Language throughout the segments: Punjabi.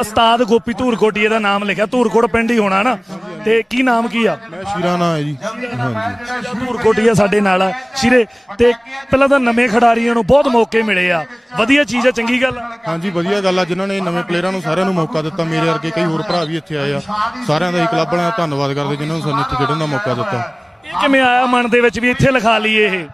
ਉਸਤਾਦ ਗੋਪੀ ਧੂਰਕੋਟੀਏ ਦਾ ਨਾਮ ਲਿਖਿਆ ਧੂਰਕੋਟ ਪਿੰਡ ਹੀ ਹੋਣਾ ਨਾ। ਤੇ ਕੀ ਨਾਮ ਕੀ ਆ? ਮੈਂ ਸ਼ੀਰਾ ਨਾਂ ਹੈ ਜੀ। ਹਾਂਜੀ। ਧੂਰਕੋਟੀਆ ਸਾਡੇ ਨਾਲ ਆ। ਸ਼ਿਰੇ ਤੇ ਪਹਿਲਾਂ ਤਾਂ ਨਵੇਂ ਖਿਡਾਰੀਆਂ ਨੂੰ ਬਹੁਤ ਮੌਕੇ ਮਿਲੇ ਆ। ਵਧੀਆ ਚੀਜ਼ ਆ ਚੰਗੀ ਗੱਲ ਆ। ਹਾਂਜੀ ਵਧੀਆ ਗੱਲ ਆ। ਜਿਨ੍ਹਾਂ ਨੇ ਨਵੇਂ ਪਲੇਅਰਾਂ ਨੂੰ ਸਾਰਿਆਂ ਨੂੰ ਮੌਕਾ ਦਿੱਤਾ ਮੇਰੇ ਵਰਗੇ ਕਈ ਹੋਰ ਭਰਾ ਵੀ ਇੱਥੇ ਆਏ ਆ। ਸਾਰਿਆਂ ਦਾ ਹੀ ਕਲੱਬ ਵਾਲਿਆਂ ਦਾ ਧੰਨਵਾਦ ਕਰਦੇ ਜਿਨ੍ਹਾਂ ਨੂੰ ਸਾਨੂੰ ਇੱਥੇ ਖੇਡਣ ਦਾ ਮੌਕਾ ਦਿੱਤਾ। ਇਹ ਕਿਵੇਂ ਆਇਆ ਮਨ ਦੇ ਵਿੱਚ ਵੀ ਇੱਥੇ ਲਿਖਾ ਲਈਏ ਇਹ?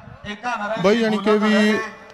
ਬਾਈ ਯਾਨੀ ਕਿ ਵੀ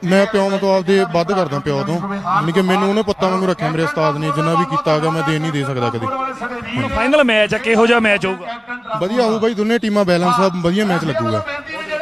ਮੈਂ ਪਿਓ ਤੋਂ ਆਪਦੇ ਵੱਧ ਕਰਦਾ ਪਿਓ ਤੋਂ। ਯਾਨੀ ਕਿ ਮੈਨੂੰ ਉਹਨੇ ਪੁੱਤਾਂ ਵਾਂਗੂ ਰੱਖਿਆ ਮੇਰੇ ਉਸਤਾਦ ਨੇ ਜਿੰਨਾ ਵੀ ਕੀਤਾ ਹੈਗਾ ਮੈਂ ਦੇ ਨਹੀਂ ਦੇ ਸਕਦਾ ਕਦੇ। ਹੁਣ ਫਾਈਨਲ ਮੈਚ ਆ ਕਿਹੋ ਜਿਹਾ ਮੈਚ ਹੋਊਗਾ? ਵਧੀਆ ਹੋਊ ਬਾਈ ਦੋਨੇ ਟੀਮਾਂ ਬੈਲੈਂਸ ਆ ਵਧੀਆ ਮੈਚ ਲੱਗੂਗਾ।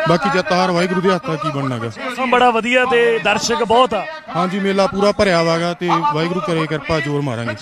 ਬਾਕੀ ਜਿੱਤ ਹਾਰ ਵਾਹਿਗੁਰੂ ਦੇ ਹੱਥਾਂ ਕੀ ਬਣਨਾਗਾ ਮੌਸਮ ਬੜਾ ਵਧੀਆ ਤੇ ਦਰਸ਼ਕ ਬਹੁਤ ਆ। ਹਾਂਜੀ ਮੇਲਾ ਪੂਰਾ ਭਰਿਆ ਵਾਗਾ ਤੇ ਵਾਹਿਗੁਰੂ ਕਰੇ ਕਿਰਪਾ ਜ਼ੋਰ ਮਾਰਾਂਗੇ।